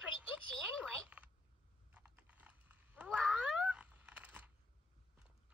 pretty itchy anyway. What?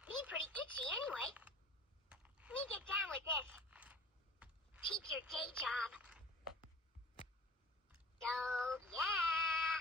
Me pretty itchy anyway. Me get down with this. Keep your day job. So, yeah.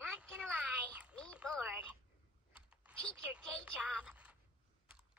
Not gonna lie, me bored. Keep your day job.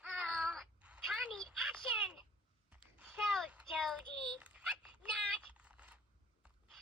Oh, Con need action! So, Dodie. Not.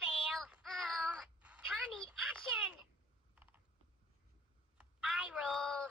Fail. Oh, Con need action! Eye roll.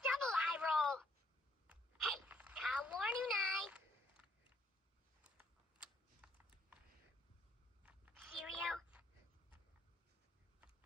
Double eye roll. Hey, Kawarnunai. Sirio.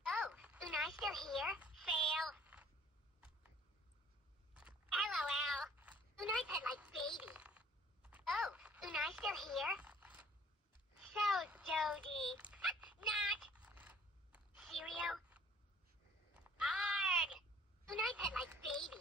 Oh, Unai still here? Fail. LOL. Unai pet like baby. Oh, Unai still here? So, Dodie. Not. Sirio. Arg. Unai pet like baby.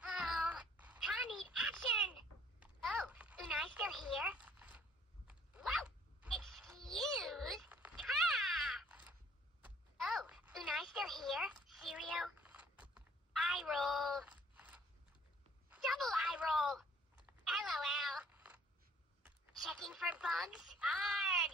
Oh, Con need action. Oh, Unai still here? Wow. Excuse? Ka! Oh, Unai still here? Sirio? Eye roll. Double eye roll. LOL. Checking for bugs? Arg.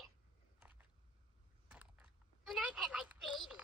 Pet like baby.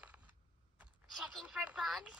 Checking for bugs?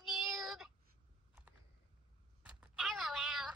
Noob. LOL.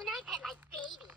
Unai pet like baby.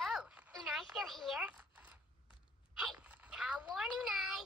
Oh, Unai still here? Hey, Kawarn Unai.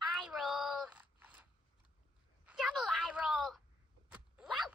Eye roll. Double eye roll. Wow.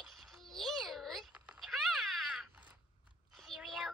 Excuse? Ka! Sirio,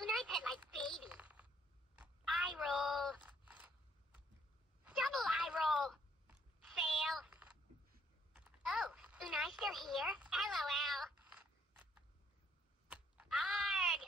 Unai pet like baby. Eye roll. Double eye roll. Fail. Oh, Still here? LOL. Arg.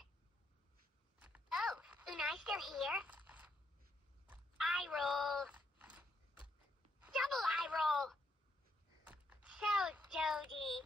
Oh, Unai still here? Eye roll. Double eye roll. So, Dodie.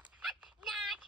Not.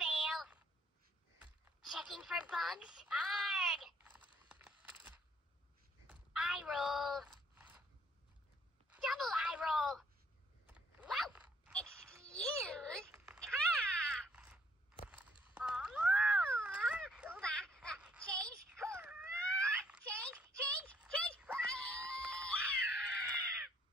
Fail. Checking for bugs? Arg. Eye roll.